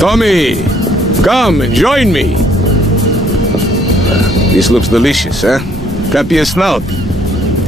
Tommy, come and join me. This looks delicious, huh? Copy a snout.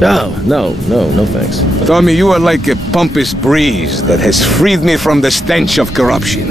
Oh, no, no, no thanks. Tommy, you are like a pompous breeze that has freed me from the stench of corruption.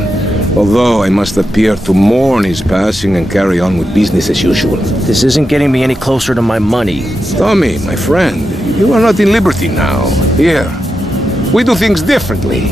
Although I must appear to mourn his passing and carry on with business as usual. This isn't getting me any closer to my money. Tommy, my friend, you are not in Liberty now. Here, we do things differently.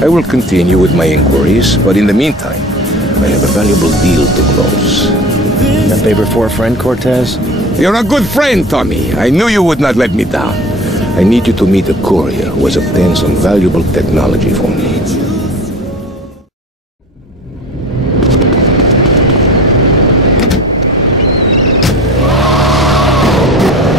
I will continue with my inquiries, but in the meantime, I have a valuable deal to close. That favor for a friend, Cortez? You're a good friend, Tommy. I knew you would not let me down. I need you to meet a courier who has obtained some valuable technology for me.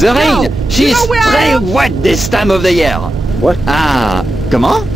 The rain! She's very wet this time of the year! What? Ah, comment?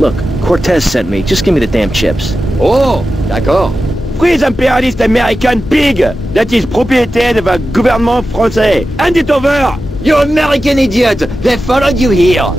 Look, Cortez sent me. Just give me the damn chips. Oh, d'accord. Freeze imperialist American pig that is propriété of a gouvernement français. Hand it over! You American idiot! They followed you here!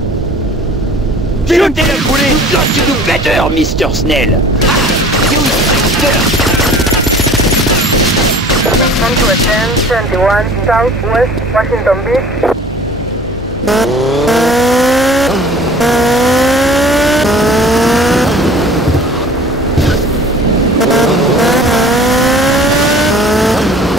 Shoot the police! Got to do better, Mr. Snell! Ah, you monster! Welcome to a 1021 Southwest Washington Beach.